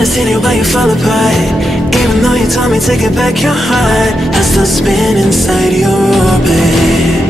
wanna see the way you fall apart. Even though you told me to get back your heart I still spin inside your orbit.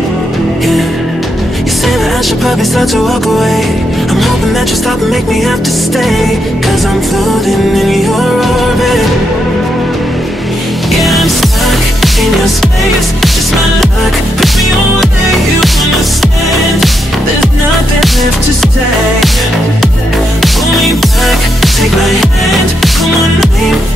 Yeah. You say that I should probably start to walk away. I'm hoping that you stop and make me have to stay Cause I'm floating in your orbit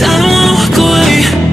Cause I don't wanna walk away.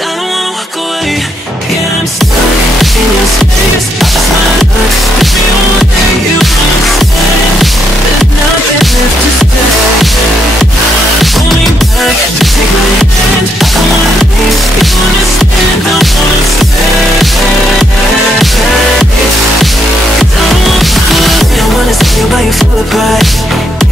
I don't wanna walk away Yeah, I'm stuck in your space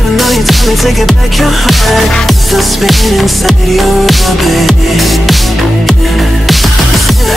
Even though you told me to get back your heart Still spinning inside your orbit.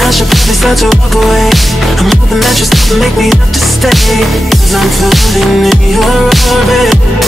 I should probably start to walk away. I'm hoping that you stop make me have to stay. Cause I'm floating in your orbit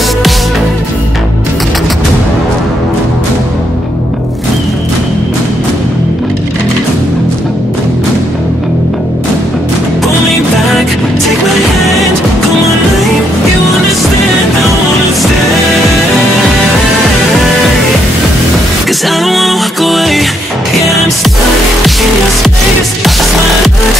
Cause I don't